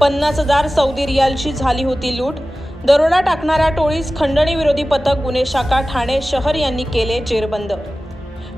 पन्नास हजार सौदी रियालची झाली होती लूट. दरोडा टाकणाऱ्या टोळीस खंडणी विरोधी पथक गुन्हे शाखा ठाणे शहर यांनी केले जेरबंद.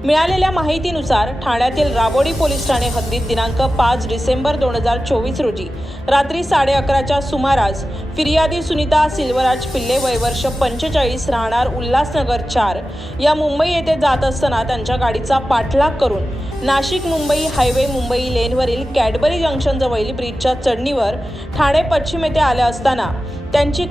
मिळालेल्या माहितीनुसार ठाण्यातील राबोडी पोलीस ठाणे हद्दीत दिनांक पाच डिसेंबर दोन हजार चोवीस रोजी रात्री साडे अकराच्या सुमारास फिर्यादी सुनीता सिल्वराज पिल्ले वयवर्ष पंचेचाळीस राहणार उल्हासनगर चार या मुंबई येथे जात असताना त्यांच्या गाडीचा पाठलाग करून नाशिक मुंबई हायवे मुंबई लेनवरील कॅडबरी जंक्शनजवळील ब्रिजच्या चढणीवर ठाणे पश्चिम येथे आल्या असताना त्यांची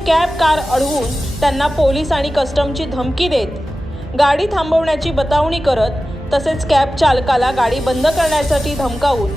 कॅब कार अडवून त्यांना पोलीस आणि कस्टमची धमकी देत गाडी थांबवण्याची बतावणी करत तसेच कॅब चालकाला गाडी बंद करण्यासाठी धमकावून.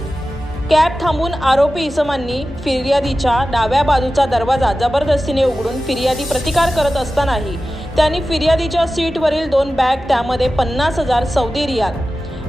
कॅब थांबून आरोपी इसमांनी फिर्यादीच्या डाव्या बाजूचा दरवाजा जबरदस्तीने उघडून फिर्यादी प्रतिकार करत असतानाही त्यांनी फिर्यादीच्या सीटवरील दोन बॅग त्यामध्ये पन्नास हजार सौदी रियाल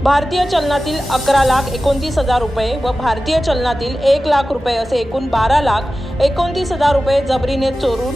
भारतीय चलनातील अकरा लाख एकोणतीस हजार रुपये व भारतीय चलनातील एक लाख रुपये असे एकूण बारा लाख एकोणतीस हजार रुपये जबरीने चोरून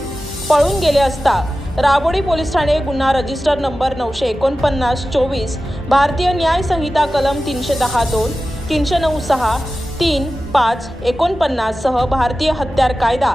पळून गेले असता राबोडी पोलीस ठाणे गुन्हा रजिस्टर नंबर नऊशे एकोणपन्नास चोवीस भारतीय न्याय संहिता कलम तीनशे दहा दोन तीनशे नऊ सहा तीन पाच एकोणपन्नाससह भारतीय हत्यार कायदा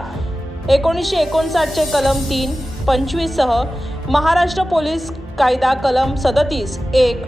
एकोणीसशे एकोणसाठचे कलम तीन पंचवीससह महाराष्ट्र पोलीस कायदा कलम सदतीस एक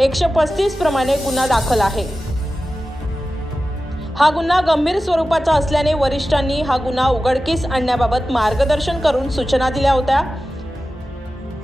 एकशे पस्तीसप्रमाणे गुन्हा दाखल आहे. हा गुन्हा गंभीर स्वरूपाचा असल्याने वरिष्ठांनी हा गुन्हा उघडकीस आणण्याबाबत मार्गदर्शन करून सूचना दिल्या होत्या.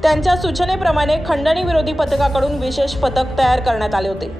त्यांच्या सूचनेप्रमाणे खंडणी विरोधी पथकाकडून विशेष पथक तयार करण्यात आले होते.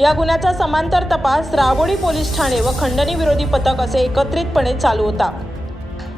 या गुन्ह्याचा समांतर तपास राबोडी पोलीस ठाणे व खंडणी विरोधी पथक असे एकत्रितपणे चालू होता.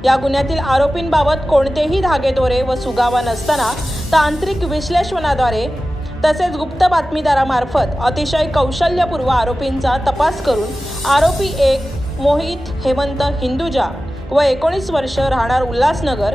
या गुन्ह्यातील आरोपींबाबत कोणतेही धागेदोरे व सुगावा नसताना तांत्रिक विश्लेषणाद्वारे तसेच गुप्त बातमीदारामार्फत अतिशय कौशल्यपूर्व आरोपींचा तपास करून आरोपी एक मोहित हेमंत हिंदुजा व एकोणीस वर्ष राहणार उल्हासनगर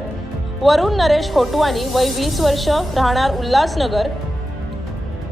वरुण नरेश होटवाणी वय वीस वर्ष राहणार उल्हासनगर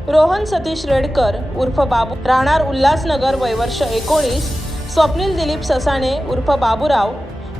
रोहन सतीश रेडकर उर्फ बाबू राहणार उल्हासनगर वय वर्ष एकोणीस स्वप्नील दिलीप ससाणे उर्फ बाबूराव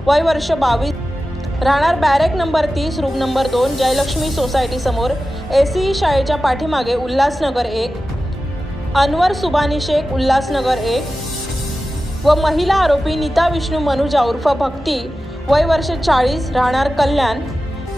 वय वर्ष बावीस राहणार बॅरेक नंबर तीस रूम नंबर दोन जयलक्ष्मी सोसायटीसमोर एसीई शाळेच्या पाठीमागे उल्हासनगर एक अनवर सुबानी शेख उल्हासनगर एक व महिला आरोपी नीता विष्णू मनुजा उर्फ भक्ती वय वर्ष चाळीस राहणार कल्याण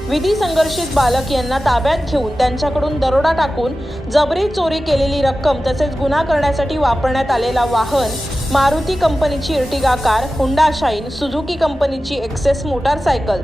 विधी संघर्षित बालक यांना ताब्यात घेऊन त्यांच्याकडून दरोडा टाकून जबरी चोरी केलेली रक्कम तसेच गुन्हा करण्यासाठी वापरण्यात आलेला वाहन मारुती कंपनीची Ertiga car Honda Shine Suzuki कंपनीची एक्सेस मोटारसायकल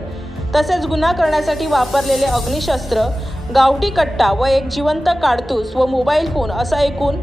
तसेच गुन्हा करण्यासाठी वापरलेले अग्निशस्त्र गावठी कट्टा व एक जिवंत काडतूस व मोबाईल फोन असा एकूण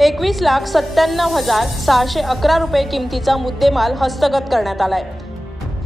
एकवीस लाख सत्त्याण्णव हजार सहाशे अकरा रुपये किमतीचा मुद्देमाल हस्तगत करण्यात आला आहे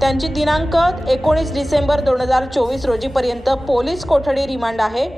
त्यांची दिनांक एकोणीस डिसेंबर दोन हजार चोवीस रोजीपर्यंत पोलीस कोठडी रिमांड आहे.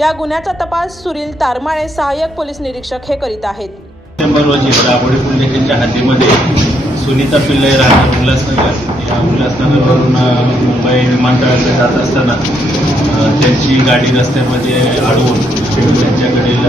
या गुन्ह्याचा तपास सुनील तारमाळे सहाय्यक पोलीस निरीक्षक हे करीत आहेत. डिसेंबर रोजी राबोडी पोलीस हद्दीमध्ये सुनीता पिल्ले राहणार उल्हासनगर. या उल्हासनगरवरून मुंबई विमानतळाकडे जात असताना त्यांची गाडी रस्त्यामध्ये अडवून त्यांच्याकडील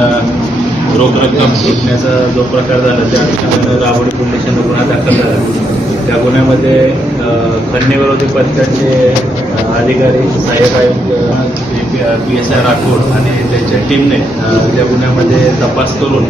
रोख रक्कम लुटण्याचा जो प्रकार झाला त्या ठिकाणी राबोडी फाउंडेशन गुन्हा दाखल झाला. त्या गुन्ह्यामध्ये अ, विरोधी पथकाचे अधिकारी सहाय्यक आयुक्त पी एस आय राठोड आणि त्यांच्या टीमने त्या गुन्ह्यामध्ये तपास करून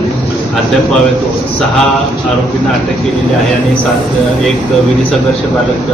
अद्याप तो सहा आरोपींना अटक केलेली आहे आणि सात एक विधी संघर्ष बालक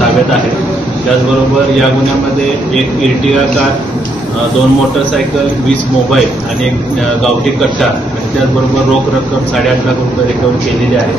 ताब्यात आहे त्याचबरोबर या गुन्ह्यामध्ये एक इर्टिगा कार दोन मोटरसायकल वीस मोबाईल आणि एक गावठी कट्टा आणि त्याचबरोबर रोख रक्कम साडेआठ लाख रुपये रिकवर केलेली आहे.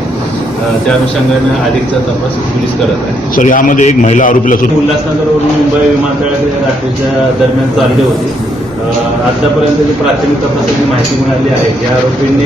त्या अनुषंगाने अधिकचा तपास पोलीस करत आहे सर यामध्ये एक महिला आरोपीला सुद्धा उल्हासनगरवरून मुंबई विमानतळाकडे रात्रीच्या दरम्यान चालले होते. आतापर्यंत जी प्राथमिक तपासाची माहिती मिळाली आहे या आरोपींनी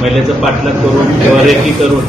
महिलेचा पाठलाग करून किंवा रेकी करून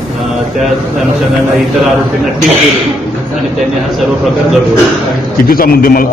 त्या अनुषंगाने इतर आरोपींना टीप केली. आणि त्यांनी हा सर्व प्रकार घडवला. कितीचा मुद्देमाल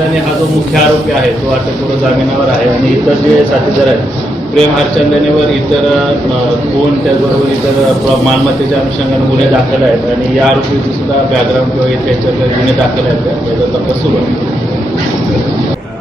आणि हा जो मुख्य आरोपी आहे तो अटकपूर्व जामिनावर आहे आणि इतर जे साथीदार आहेत प्रेम हरचंदनेवर इतर अ, खून त्याचबरोबर इतर मालमत्तेच्या अनुषंगाने गुन्हे दाखल आहेत आणि या आरोपीचे सुद्धा बॅकग्राऊंड किंवा त्याच्याकडे गुन्हे दाखल आहेत त्याचा तपास सुरू आहे.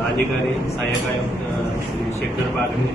अधिकारी सहाय्यक आयुक्त श्री शेखर बागडे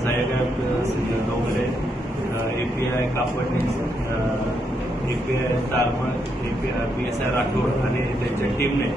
सहाय्यक आयुक्त Shri Dongre A P I Kapadne A P I Tarmal A P P S I Rathod आणि त्यांच्या टीमने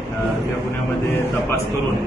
त्या गुन्ह्यामध्ये तपास करून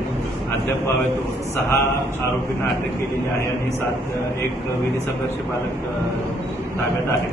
अद्याप तो सहा आरोपींना अटक केलेली आहे आणि सात एक विधी संघर्ष बालक ताब्यात आहे.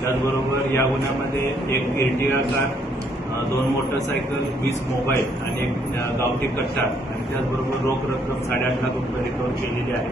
त्याचबरोबर या गुन्ह्यामध्ये एक एर्टिगा कार दोन मोटरसायकल वीस मोबाईल आणि एक गावठी कट्टा आणि त्याचबरोबर रोख रक्कम साडेआठ लाख रुपये रिकवर केलेली आहे.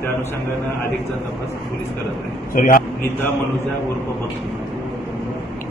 त्या अनुषंगानं अधिकचा तपास पोलीस करत आहे या नीता मनुजा उर्फ भक्ती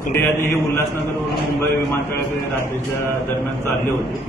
ते आधी हे उल्हासनगरवरून मुंबई विमानतळाकडे रात्रीच्या दरम्यान चालले होते.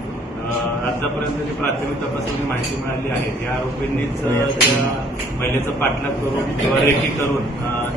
आतापर्यंत जी प्राथमिक तपासाची माहिती मिळाली आहे या आरोपींनीच त्या महिलेचं पाठलाग करून किंवा रेकी करून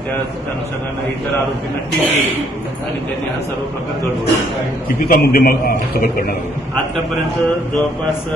त्या अनुषंगानं इतर आरोपींना टीक केली. आणि त्यांनी हा सर्व प्रकार घडवला कितीचा मुद्देमाल हस्तगत आला आतापर्यंत जवळपास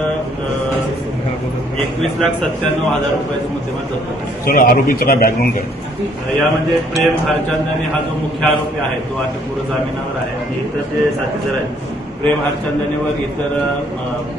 एकवीस लाख सत्त्याण्णव हजार रुपयाचा मुद्देमाल जप्त सर आरोपीचा काय बॅकग्राऊंड काय? यामध्ये प्रेम हरचंदनी हा जो मुख्य आरोपी आहे तो आता पुढे जामिनावर आहे. आणि इतर जे साथीदार आहेत प्रेम हरचंदनीवर इतर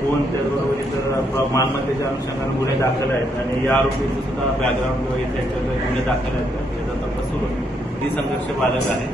खून त्याचबरोबर इतर मालमत्तेच्या अनुषंगाने गुन्हे दाखल आहेत. आणि या आरोपीचं सुद्धा बॅकग्राऊंड किंवा त्यांच्याकडे गुन्हे दाखल आहेत. त्याचा तपास सुरू. आहे ती संघर्ष बालक आहे.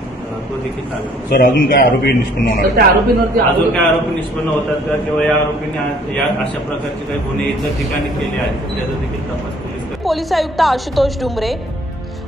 तो देखील आहे. सर अजून काय आरोपी निष्पन्न होणार तर त्या? आरोपींवरती अजून काय आरोपी निष्पन्न होतात का किंवा या आरोपीने आ- या अशा प्रकारचे काही गुन्हे इतर ठिकाणी केले आहेत त्याचा देखील तपास पोलीस करतात पोलीस आयुक्त आशुतोष डुमरे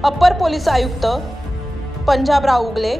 अप्पर पोलीस आयुक्त पंजाबराव उगले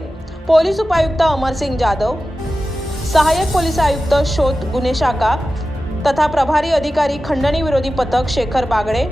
पोलीस उपायुक्त अमरसिंग जाधव सहाय्यक पोलीस आयुक्त शोध गुन्हे शाखा तथा प्रभारी अधिकारी खंडणी विरोधी पथक शेखर बागडे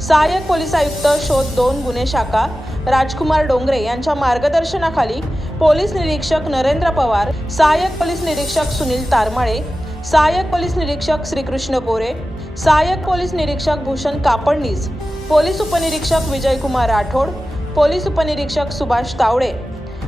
सहाय्यक पोलीस आयुक्त शोध दोन गुन्हे शाखा राजकुमार डोंगरे यांच्या मार्गदर्शनाखाली पोलीस निरीक्षक नरेंद्र पवार सहाय्यक पोलीस निरीक्षक सुनील तारमाळे सहाय्यक पोलीस निरीक्षक श्रीकृष्ण गोरे सहाय्यक पोलीस निरीक्षक भूषण कापडनीस पोलीस उपनिरीक्षक विजयकुमार राठोड पोलीस उपनिरीक्षक सुभाष तावडे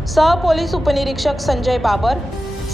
सह पोलीस उपनिरीक्षक संजय बाबर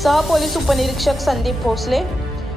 सह पोलीस उपनिरीक्षक संदीप भोसले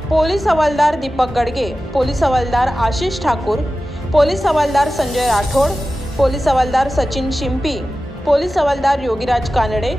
पोलीस हवालदार दीपक गडगे पोलीस हवालदार आशिष ठाकूर पोलीस हवालदार संजय राठोड पोलीस हवालदार सचिन शिंपी पोलीस हवालदार योगीराज कानडे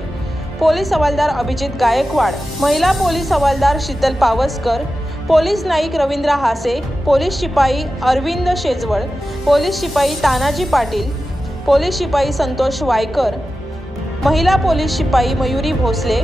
पोलीस हवालदार अभिजित गायकवाड महिला पोलीस हवालदार शीतल पावसकर पोलीस नाईक रवींद्र हासे पोलीस शिपाई अरविंद शेजवळ पोलीस शिपाई तानाजी पाटील पोलीस शिपाई संतोष वायकर महिला पोलीस शिपाई मयुरी भोसले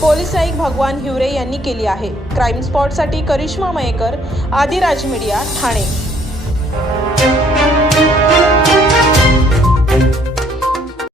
पोलीस नाईक भगवान हिवरे यांनी केली आहे. क्राईम स्पॉटसाठी करिश्मा मयेकर आदिराज मीडिया ठाणे. Bye.